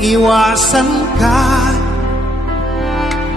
iwasan ka.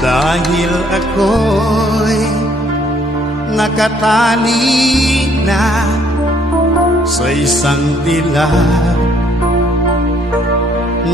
Dahil ako'y nakatali na sa isang dilag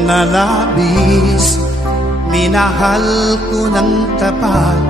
na labis. Minahal ko ng tapat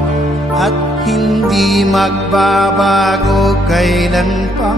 at hindi magbabago kailan pa.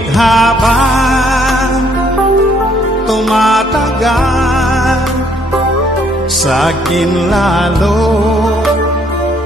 Ngunit habang tumatagal sa akin lalo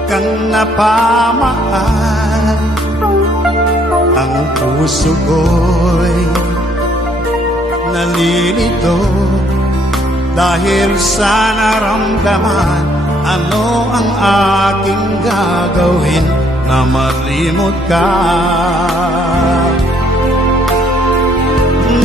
kang napamahal. Ang puso ko'y nalilito dahil sa naramdaman ano ang aking gagawin na malimot ka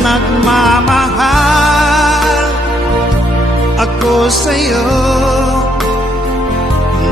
nagmamahal. Ako sa'yo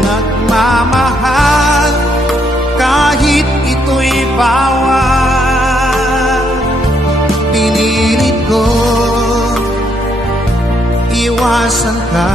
nagmamahal kahit ito'y bawal. Pinilit ko iwasan ka.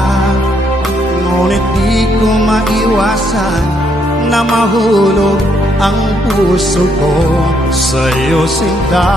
Ngunit di ko maiwasan na mahulog ang puso ko sa'yo sinta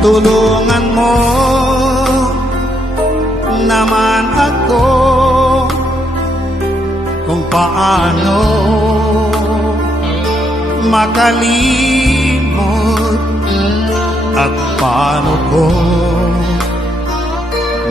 tulungan mo naman ako kung paano makalimot at paano ko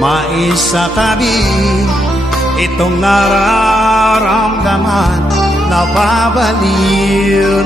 maisatabi itong nararamdaman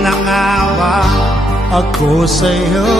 na nga ba ako sa'yo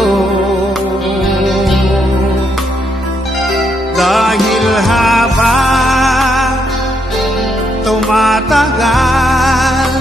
tumatagal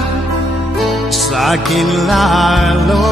Sa akin lalo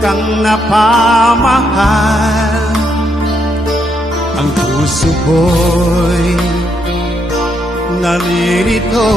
kang napamahal. Ang puso ko'y nalilito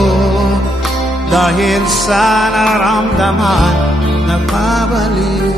dahil sa naramdaman Nababaliw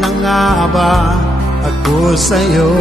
na nga ba ako sa'yo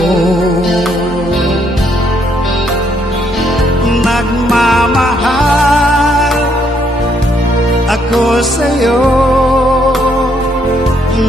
ako sa'yo.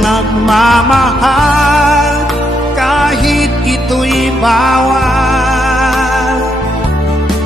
Nagmamahal kahit ito'y bawal.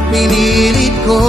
Pinilit ko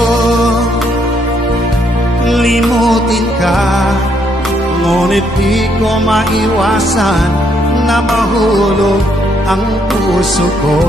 limutin ka. Ngunit di ko maiwasan na mahulog ang puso ko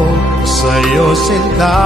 sa'yo sinta.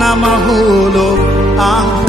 Na mahulog ang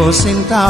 sa'yo sinta